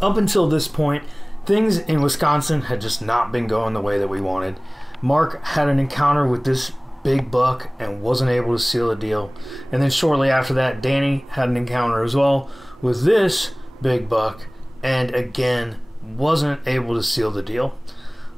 Up until this point, things in Wisconsin had just not been going the way that we wanted. Mark had an encounter with this big buck and wasn't able to seal the deal. And then shortly after that, Danny had an encounter as well with this big buck and again wasn't able to seal the deal.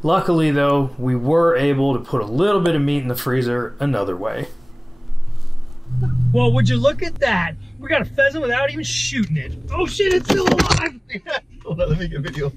Luckily, though, we were able to put a little bit of meat in the freezer another way. Well, would you look at that? We got a pheasant without even shooting it. Oh shit, it's still alive! Hold on, let me get video.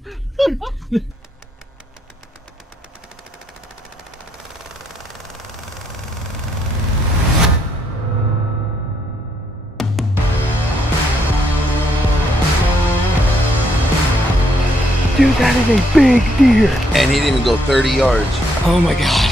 Dude, that is a big deer. And he didn't even go 30 yards. Oh my god.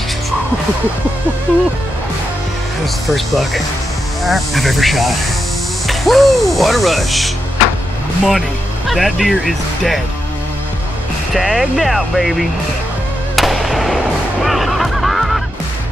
that was the first buck I've ever shot. Woo! What a rush. Money. That deer is dead. Tagged out, baby.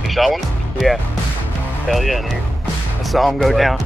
You shot one? Yeah, Hell yeah, nigga. I saw him go down.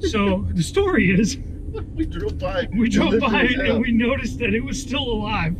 So the story is We drove by. we drove by it and we noticed that it was still alive.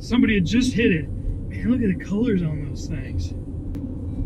Somebody had just hit it. Man, look at the colors on those things.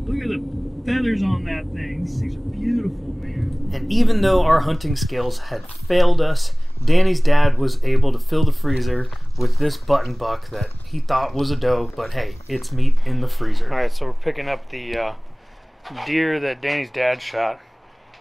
Look at the feathers on that thing. These things are beautiful, man. And even though our hunting skills had failed us, Danny's dad was able to fill the freezer with this button buck that he thought was a doe, but hey, it's meat in the freezer. All right, so we're picking up the uh, deer that Danny's dad shot.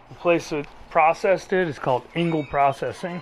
The place that processed it. it is called Ingle Processing.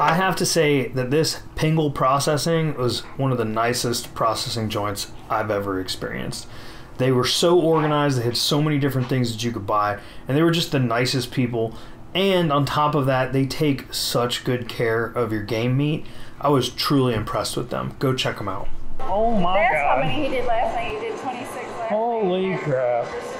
I have to say that this Pingle processing was one of the nicest processing joints I've ever experienced. They were so organized, they had so many different things that you could buy, and they were just the nicest people. And on top of that, they take such good care of your game meat. I was truly impressed with them. Go check them out. Oh my That's how god. many he did last night. He did 26 last Holy night. crap.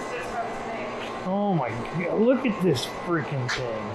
Oh my god. Look at this freaking thing.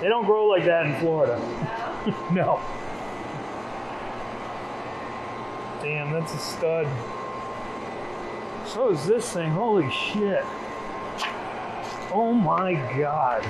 They don't grow like that in Florida. no. Damn, that's a stud. So is this thing. Holy shit. Oh my god.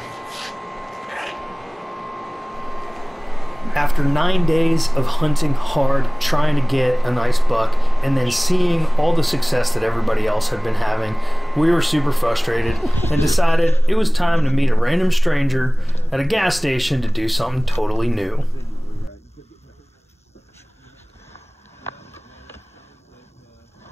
After nine days of hunting hard, trying to get a nice buck, and then seeing all the success that everybody else had been having, we were super frustrated and decided it was time to meet a random stranger at a gas station to do something totally new.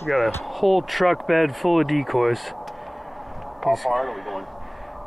We got a whole truck bed full of decoys. How far are we going?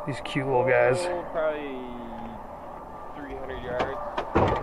These cute little guys. Oh, probably 300 yards. 250,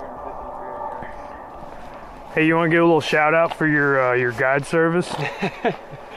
300 yards. Hey, you want to give a little shout out for your uh, your guide service?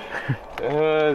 Uh,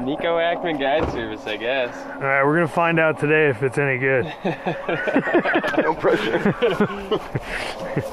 Nico Ackman Guide Service, I guess. All right, we're gonna find out today if it's any good. No pressure.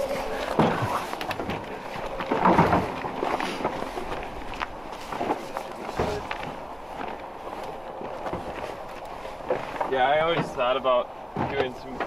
Yeah, I always thought about doing some,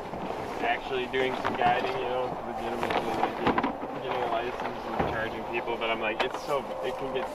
actually doing some guiding, you know, legitimately like getting, getting a license and charging people, but I'm like, it's so, it can get,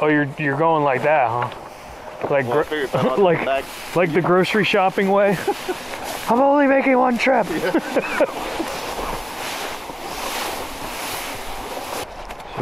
Oh, you're you're going like that, huh? Like well, gro- figure if I'm on the like back, like the grocery shopping way. I'm only making one trip. so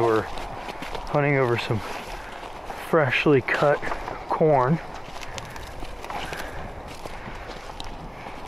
we're hunting over some freshly cut corn.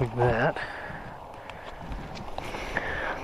Like that.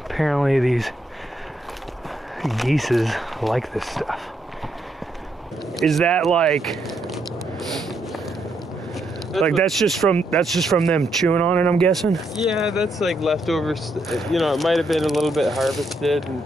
Apparently these geeses like this stuff. Is that like like that's just from that's just from them chewing on it, I'm guessing? Yeah, that's like leftovers. You know, it might have been a little bit harvested, and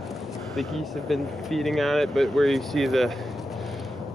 the geese have been feeding on it. But where you see the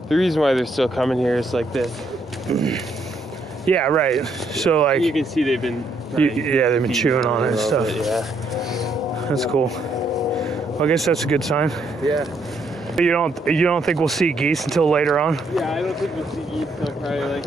the reason why they're still coming here is like this. Yeah, right. So like You can see they've been. You- yeah, they've been chewing on it and stuff. bit, yeah. that's cool. I guess that's a good sign. Yeah. But you don't you don't think we'll see geese until later on? Yeah, I don't think we'll see geese until probably like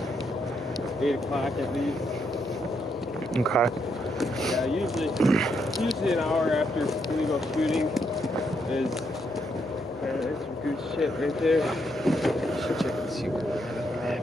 eight o'clock at least. Okay. Yeah, usually usually an hour after we go shooting, is uh, there's some good shit right there. Should check and see where we're at.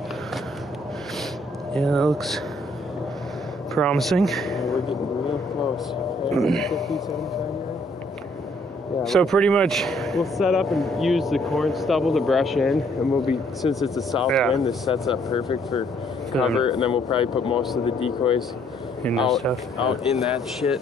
Yeah, that looks promising. Oh, we're getting real close. 50, 75 now? So pretty much, We'll set up and use the corn stubble to brush in, and we'll be since it's a south Yeah. wind, this sets up perfect for um, cover, and then we'll probably put most of the decoys in this out, stuff. out in that shit.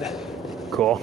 Cool.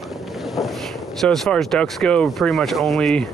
So as far as ducks go, we're pretty much only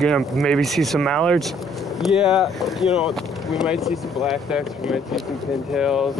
gonna maybe see some mallards. Yeah, you know, we might see some black ducks, we might see some pintails.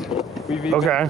We've even, Okay.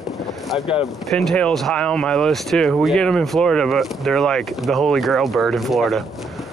I've got a Pintails high on my list too. We get them in Florida, but they're like the holy grail bird in Florida.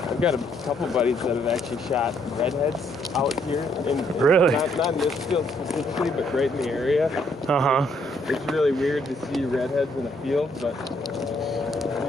I've got a couple buddies that have actually shot redheads out here. In, Really? Not, not in this field specifically, but right in the area. Uh huh. It's really weird to see redheads in a field, but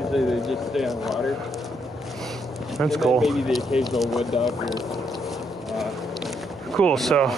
usually they just stay on water. That's and cool. Maybe the occasional wood duck or Cool. So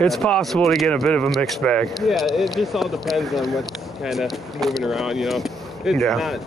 it's possible to get a bit of a mixed bag. yeah, it just all depends on what's kind of moving around. You know, it's Yeah. not.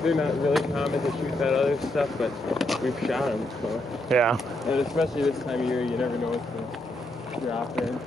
They're not really common to shoot that other stuff, but we've shot them. So, Yeah. and especially this time of year, you never know what's going to drop in.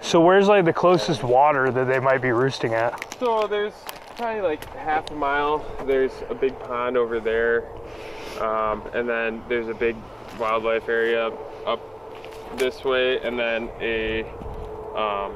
So where's like the closest water that they might be roosting at? So there's probably like half a mile. There's a big pond over there, um, and then there's a big wildlife area up this way, and then a um,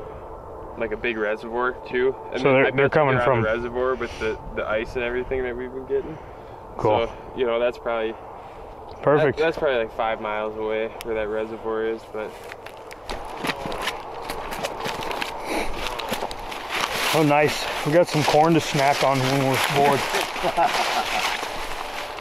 like a big reservoir too. And So they're- they're you coming on from- the reservoir with the, the ice and everything that we've been getting. Cool. So you know that's probably Perfect. that- that's probably like five miles away where that reservoir is, but. Oh, nice. We got some corn to snack on when we're bored.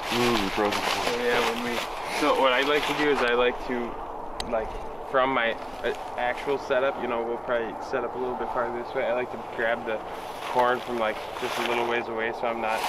Mmm, frozen. So yeah, when we so what I like to do is I like to like from my uh, actual setup, you know, we'll probably set up a little bit farther this way. I like to grab the corn from like just a little ways away, so I'm not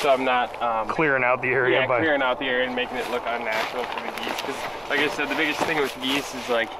so I'm not um, Clearing out the area yeah, by. clearing out the area and making it look unnatural for the geese. Because like I said, the biggest thing with geese is like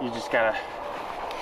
you just gotta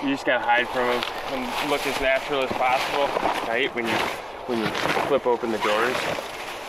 you just gotta hide from them and look as natural as possible, right? When you when you flip open the doors.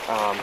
Um,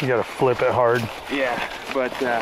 You gotta flip it hard. yeah, but uh,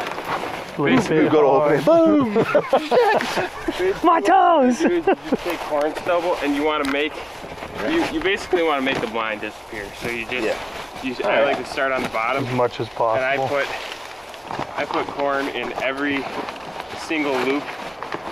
Flip Basically, it Go to hard. open it. Boom! My toes! you, you take corn stubble and you want to make you, you basically want to make the blind disappear. So you just Yeah. you, I like to start on the bottom As much as possible. and. I put I put corn in every single loop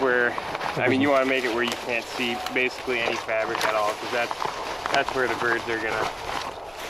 where I mean you want to make it where you can't see basically any fabric at all because that's that's where the birds are gonna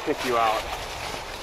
pick you out.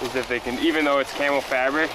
Is if they can, even though it's camo fabric.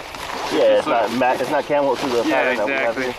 Yeah, it's not ma- it's not camo to the Yeah, pattern that we have exactly.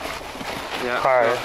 here. Yeah. All right.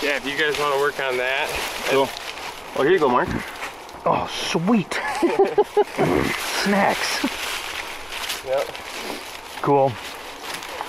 so, yeah, if you guys want to work on that, Cool. Oh, here you go, Mark. Oh, sweet. Snacks. Yep. Cool.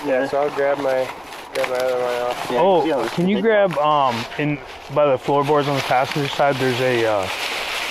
Yeah, so I'll grab my grab my other one off. Yeah, Oh, see how this can you big grab um in by the floorboards on the passenger side? There's a uh,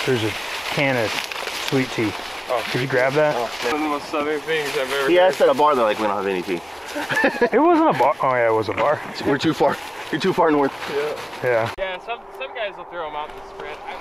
there's a can of sweet tea. Oh, Could you grab that? Oh, One of the most southern things I've ever He heard. asked at a bar, they're like, we don't have any tea. It wasn't a bar. Oh yeah, it was a bar. We're too far. You're too far north. Yeah. Yeah, some some guys will throw them out in the spread. I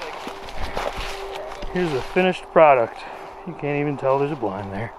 like. Here's the finished product. You can't even tell there's a blind there.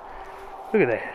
Look at that.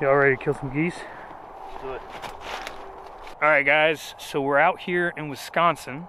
Y'all ready to kill some geese? do it. All right, guys. So we're out here in Wisconsin.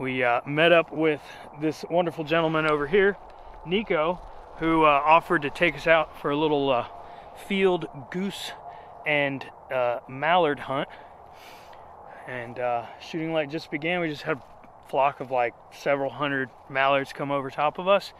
We uh, met up with this wonderful gentleman over here, Nico, who uh, offered to take us out for a little uh, field goose and uh, mallard hunt. And uh, shooting light just began. We just had a flock of like several hundred mallards come over top of us,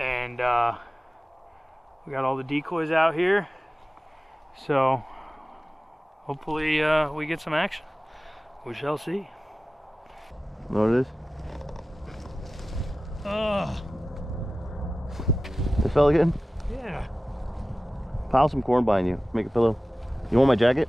and uh, we got all the decoys out here. So hopefully we get some action. We shall see. Know what it is? Ah. Ugh. The fella again? Yeah. Pile some corn behind you. Make a pillow. You want my jacket?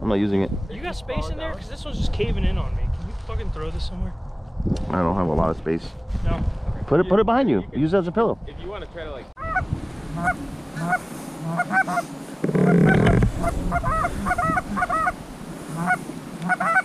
I'm not using it. You got space in there? Because this one's just caving in on me. Can you fucking throw this somewhere? I don't have a lot of space. No. Put it put it behind you. Use it as a pillow. If you want to try to like.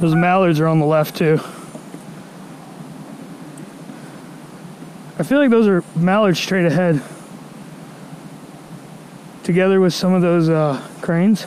Those mallards are on the left too. I feel like those are mallards straight ahead. Together with some of those uh, cranes.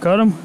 Got him.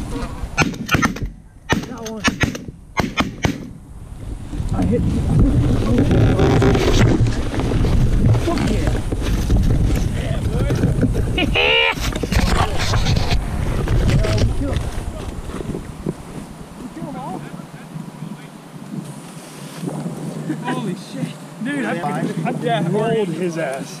Holy shit. Dude, I, I rolled his ass.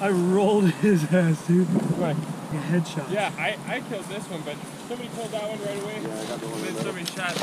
I rolled his ass, dude. Right. A headshot. Yeah, I, I killed this one, but somebody killed that one right away. Yeah, I got the one. Then somebody shot.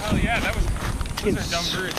Hell yeah, that was. Those are dumb birds.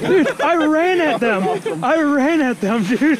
Dude, I ran at them. I ran at them, dude.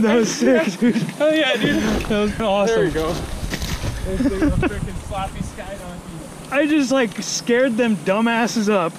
That was sick, dude. Hell yeah, dude. That was awesome. There we go. Those are freaking floppy sky donkeys. I just like scared them dumbasses up.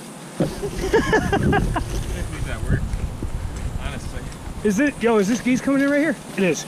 That worked. Honestly. Is it, yo, is this geese coming in right here? It is.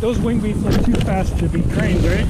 Those wing beats are too fast to be cranes, right?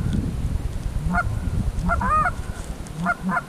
Ha ha ha!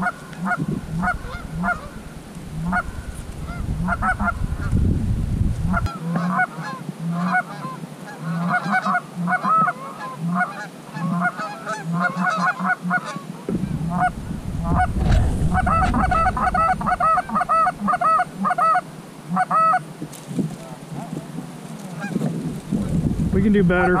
We can do better.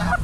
Ha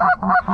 ha ha!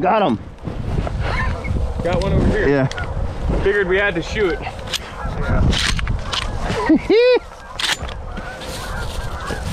Got him. Got one over here. Yeah. Figured we had to shoot.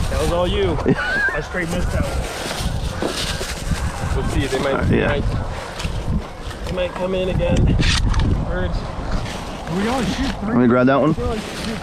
That was all you. I straight missed that one. We'll see. They might, Uh, yeah. might, they might come in again. Birds. We only shoot three. Let me grab that one. We only shoot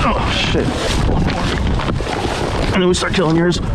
Oh shit. And then we start killing yours. Score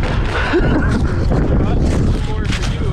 for you.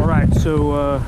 All right, so uh,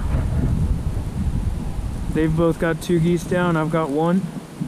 they've both got two geese down. I've got one,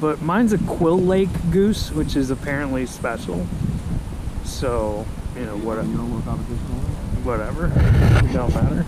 but mine's a Quill Lake goose, which is apparently special. So you know whatever. Whatever. It don't matter.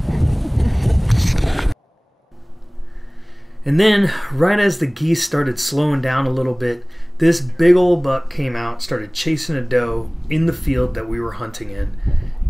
And then, right as the geese started slowing down a little bit, this big old buck came out, started chasing a doe in the field that we were hunting in,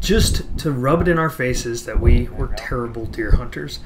just to rub it in our faces that we were terrible deer hunters.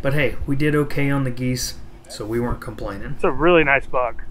But hey, we did okay on the geese, so we weren't complaining. It's a really nice buck.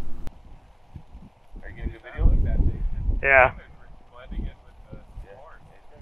Are you gonna do video like that? Yeah. Blending it with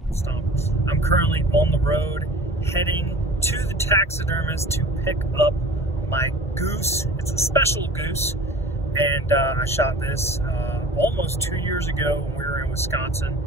the Stompers. I'm currently on the road heading to the taxidermist to pick up my goose. It's a special goose, and uh, I shot this uh, almost two years ago when we were in Wisconsin.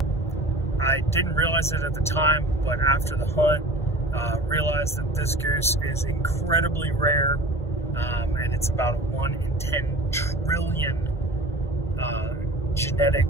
I didn't realize it at the time, but after the hunt, uh, realized that this goose is incredibly rare, um, and it's about a one in 10 trillion uh, genetic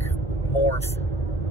morph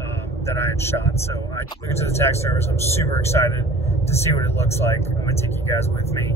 uh, that I had shot. So I took it to the taxidermist. I'm super excited to see what it looks like. I'm gonna take you guys with me.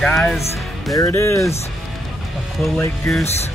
Guys, there it is. A Quill Lake goose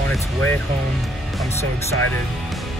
on its way home. I'm so excited.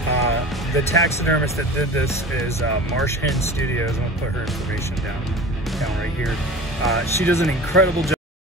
Uh, the taxidermist that did this is uh, Marsh Hen Studios. I'm gonna put her information down, down right here. Uh, she does an incredible job.